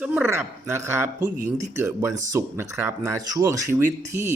สำหรับนะครับผู้หญิงที่เกิดวันศุกร์นะครับนะช่วงชีวิตที่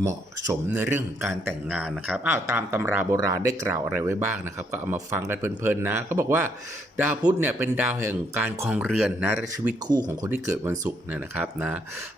เหมาะสมในเรื่องของการแต่งงานนะครับอ้าวตามตำราโบราณได้กล่าวอะไรไว้บ้างนะครับ ก็เอามาฟังกันเพลินๆนะเขาบอกว่าดาวพุธเนี่ยเป็นดาวแห่งการครองเรือนนะและชีวิตคู่ของคนที่เกิดวันศุกร์เนี่ยนะครับนะ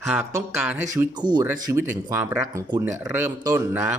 หากต้องการให้ชีวิตคู่และชีวิตแห่งความรักของคุณเนี่ยเริ่มต้นนะ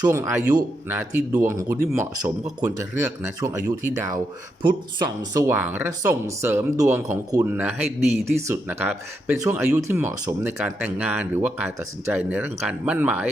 ช่วงอายุนะที่ดวงของคุณที่เหมาะสมก็ควรจะเลือกนะช่วงอายุที่ดาว พุธส่องสว่างและส่งเสริมดวงของคุณนะให้ดีที่สุดนะครับ เป็นช่วงอายุที่เหมาะสมในการแต่งงาน หรือว่าการตัดสินใจในเรื่องการมั่นหมาย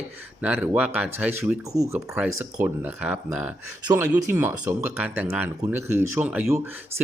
นะหรือว่าการใช้ชีวิตคู่กับใครสักคนนะครับนะช่วงอายุที่เหมาะสมกับการแต่งงานของคุณก็คือช่วงอายุ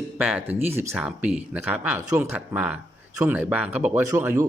18ถึง23 ปีนะครับอ้าวช่วงถัดมา ช่วงไหนบ้างเขาบอกว่าช่วงอายุ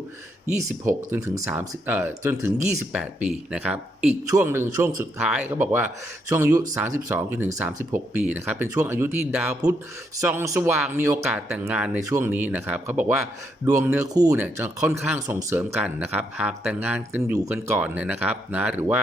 26 จนถึง3เอ่อจนถึง 28 ปีนะครับ อีกช่วงหนึ่งช่วงสุดท้ายเขาบอกว่าช่วงอายุ 32 จนถึง 36 ปีนะครับ เป็นช่วงอายุที่ดาวพุธส่องสว่างมีโอกาสแต่งงานในช่วงนี้นะครับเขาบอกว่าดวงเนื้อคู่เนี่ยจะค่อนข้างส่งเสริมกันนะครับ หากแต่งงานกันอยู่กันก่อนเนี่ยนะครับนะหรือว่า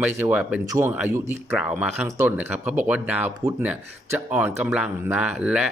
ไม่ใช่ว่าเป็นช่วงอายุที่กล่าวมาข้างต้นนะครับเขาบอกว่าดาวพุธเนี่ยจะอ่อนกำลังนะและ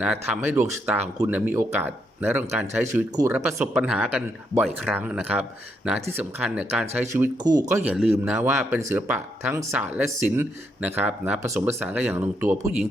นะทำให้ดวงชะตาของคุณเนี่ยมีโอกาส ในเรื่องการใช้ชีวิตคู่และประสบปัญหากันบ่อยครั้งนะครับนะที่สำคัญเนี่ยการใช้ชีวิตคู่ก็อย่าลืมนะว่าเป็นศิลปะทั้งศาสตร์และศิลป์นะครับนะผสมผสานกันอย่างลงตัวผู้หญิง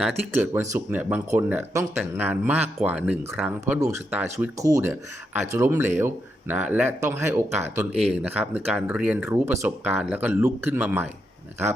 นะที่เกิดวันศุกร์เนี่ยบางคนเนี่ยต้องแต่งงานมากกว่า 1 ครั้ง เพราะดวงชะตาชีวิตคู่เนี่ยอาจจะล้มเหลวนะและต้องให้โอกาสตนเองนะครับในการเรียนรู้ประสบการณ์แล้วก็ลุกขึ้นมาใหม่นะครับ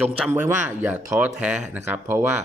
จงจำไว้ว่าอย่าท้อแท้นะครับ เพราะว่า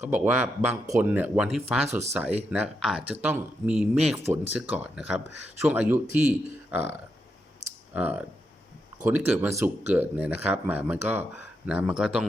เขาบอกว่าบางคนเนี่ยวันที่ฟ้าสดใสนะอาจจะต้องมีเมฆฝนเสียก่อนนะครับ ช่วงอายุที่คนที่เกิดวันศุกร์เกิดเนี่ยนะครับมามันก็นะมันก็ต้อง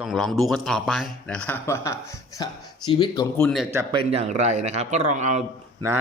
ต้องลองดูกันต่อไปนะครับว่าชีวิตของคุณเนี่ยจะเป็นอย่างไรนะครับ ก็ลองเอานะ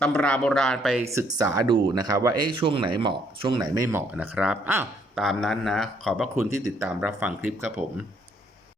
ตำราโบราณไปศึกษาดูนะครับ ว่าเอ๊ะช่วงไหนเหมาะ ช่วงไหนไม่เหมาะนะครับอ้าวตามนั้นนะ ขอบพระคุณที่ติดตามรับฟังคลิปครับผม